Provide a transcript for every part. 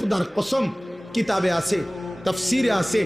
খুদার কসম কিতাবে আছে, তফসিরে আছে,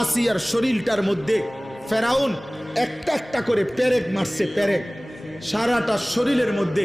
আসিয়ার শরীরটার মধ্যে ফেরাউন একটা একটা করে প্যারেক মারছে প্যারেক সারাটা শরীরের মধ্যে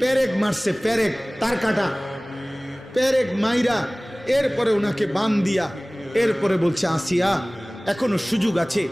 পেরেক মারছে প্যারেক তার কাটা। পেরেক মাইরা এরপরে ওনাকে বান দিয়া এরপরে বলছে, আসিয়া, এখনও সুযোগ আছে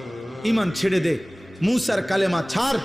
ইমান ছেড়ে দে। মুসার কালেমা ছাড়,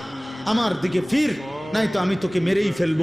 আমার দিকে ফির নাই তো আমি তোকে মেরেই ফেলব।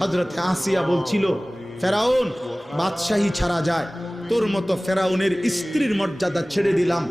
হজরতে আসিয়া বলছিল ফেরাউন, বাদশাহী ছাড়া যায়। তোর মতো ফেরাউনের স্ত্রীর মর্যাদা ছেড়ে দিলাম,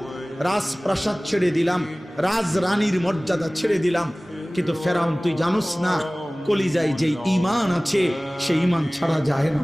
রাজপ্রাসাদ ছেড়ে দিলাম রাজ রানীর মর্যাদা ছেড়ে দিলাম। কিন্তু ফেরাউন, তুই জানোস না, কলিজায় যে ইমান আছে, সেই ইমান ছাড়া যায় না।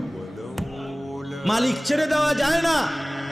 মালিক ছেড়ে দেওয়া যায় না,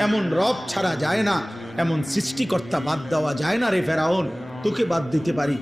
এমন রব ছাড়া যায় না, এমন সৃষ্টিকর্তা বাদ দেওয়া যায় না রে ফেরাউন, তোকে বাদ দিতে পারি।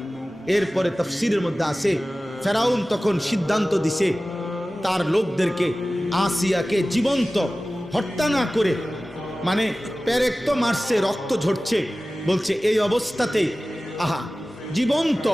এরপরে তফসিরের মধ্যে আসে, ফেরাউন তখন সিদ্ধান্ত দিছে, তার লোকদেরকে আসিয়াকে জীবন্ত হত্যা না করে মানে পেরেক তো মারছে, রক্ত ঝরছে, বলছে, এই অবস্থাতেই, আহা, জীবন্ত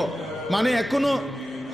মানে এখনও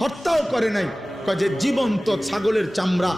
হত্যাও করে নাই। যে, জীবন্ত ছাগলের চামড়া,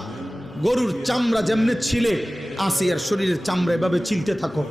গরুর চামড়া যেমনে ছিলে, আসিয়ার শরীরের চামড়া এভাবে চিলতে থাকো।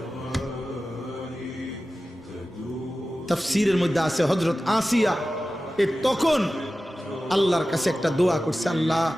তফসিরের মধ্যে আছে হজরত আসিয়া, এ তখন আল্লাহর কাছে একটা দোয়া করছে, আল্লাহ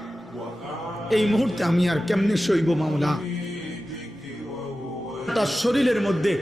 এই মুহূর্তে আমি আর কেমনে সইব মামলা তার শরীরের মধ্যে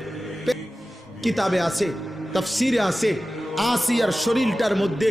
কিতাবে আছে, তফসিরে আছে, আসিয়ার শরীরটার মধ্যে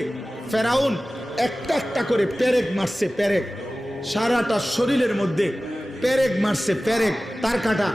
ফেরাউন একটা একটা করে পেরেক মারছে প্যারেক সারাটা শরীরের মধ্যে পেরেক মারছে প্যারেক তার কাটা।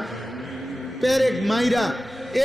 পেরেক মাইরা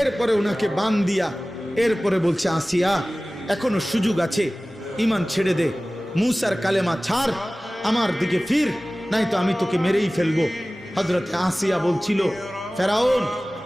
এরপরে ওনাকে বান দিয়া এরপরে বলছে, আসিয়া, এখনও সুযোগ আছে ইমান ছেড়ে দে। মুসার কালেমা ছাড়, আমার দিকে ফির। নাই তো আমি তোকে মেরেই ফেলব। হজরতে আসিয়া বলছিল, ফেরাউন,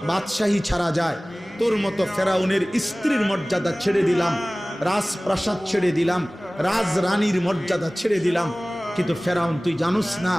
বাদশাহী ছাড়া যায়। তোর মতো ফেরাউনের স্ত্রীর মর্যাদা ছেড়ে দিলাম, রাজপ্রাসাদ ছেড়ে দিলাম রাজ রানীর মর্যাদা ছেড়ে দিলাম। কিন্তু ফেরাউন, তুই জানোস না,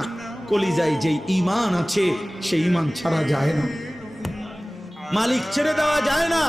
কলিজায় যে ইমান আছে, সেই ইমান ছাড়া যায় না। মালিক ছেড়ে দেওয়া যায় না,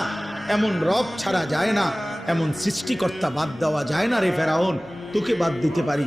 এমন রব ছাড়া যায় না, এমন সৃষ্টিকর্তা বাদ দেওয়া যায় না রে ফেরাউন। তোকে বাদ দিতে পারি।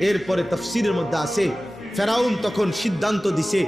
এরপরে তফসিরের মধ্যে আছে ফেরাউন তখন সিদ্ধান্ত দিছে,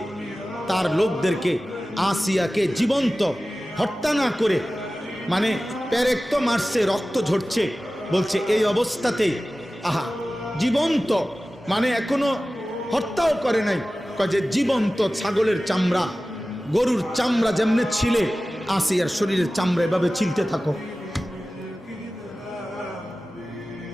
তার লোকদেরকে আসিয়াকে জীবন্ত হত্যা না করে মানে পেরেক তো মারছে, রক্ত ঝরছে, বলছে, এই অবস্থাতেই, আহা, জীবন্ত মানে এখনও হত্যাও করে নাই যে জীবন্ত ছাগলের চামড়া, গরুর চামড়া যেমনে ছিলে, আসিয়ার শরীরের চামড়া এভাবে ছিলতে থাকো।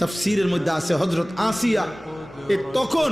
তফসিরের মধ্যে আছে হজরত আসিয়া, এ তখন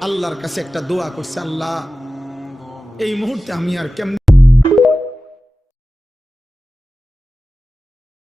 আল্লাহর কাছে একটা দোয়া করছে আল্লাহ এই মুহূর্তে আমি আর কেমন